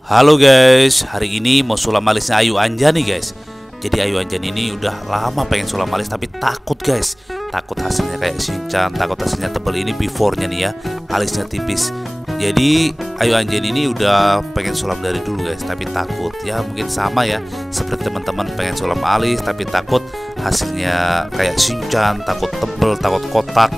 Halo guys, hari ini mau sulam alisnya Ayu Anjani guys. Jadi Ayu Anjani ini udah lama pengen sulam alis tapi takut guys. Takut hasilnya kayak Shinchan, takut hasilnya tebel ini before-nya nih ya. Alisnya tipis. Jadi Ayu Anjani ini udah pengen sulam dari dulu guys Tapi takut, ya mungkin sama ya Seperti teman-teman pengen sulam alis tapi takut hasilnya kayak Shinchan Takut tebel, takut kotak.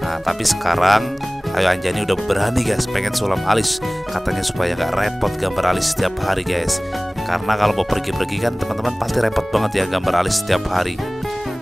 Nah tapi sekarang Ayo Anjani udah berani guys pengen sulam alis. Katanya supaya nggak repot gambar alis setiap hari guys. Karena kalau mau pergi-pergi kan teman-teman pasti repot banget ya gambar alis setiap hari.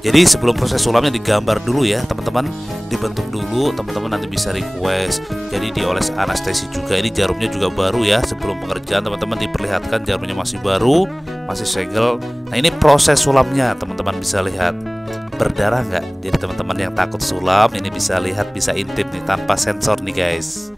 Jadi sebelum proses sulamnya digambar dulu ya teman-teman. Dibentuk dulu teman-teman nanti bisa request. Jadi dioles anestesi juga ini jarumnya juga baru ya. Sebelum pengerjaan teman-teman diperlihatkan jarumnya masih baru masih segel. Nah ini proses sulamnya teman-teman bisa lihat berdarah nggak? Jadi teman-teman yang takut sulam ini bisa lihat bisa intip nih tanpa sensor nih guys.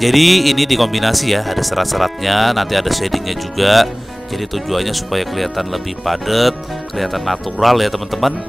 Jadi ini dikombinasi ya, ada serat-seratnya, nanti ada shadingnya juga. Jadi tujuannya supaya kelihatan lebih padat, kelihatan natural ya teman-teman.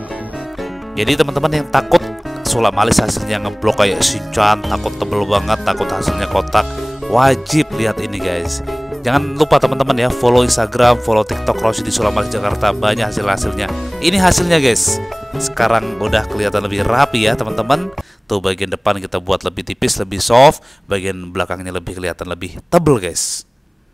Jadi teman-teman yang takut sulam alis hasilnya ngeblok kayak sinchan, takut tebel banget, takut hasilnya kotak, wajib lihat ini guys. Jangan lupa teman-teman ya follow Instagram, follow TikTok Roshi di Sulamas Jakarta banyak hasil hasilnya. Ini hasilnya guys. Sekarang udah kelihatan lebih rapi ya teman-teman. Tuh bagian depan kita buat lebih tipis, lebih soft, bagian belakangnya lebih kelihatan lebih tebel guys.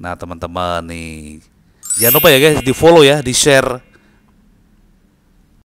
Nah teman-teman nih, jangan lupa ya guys di follow ya, di share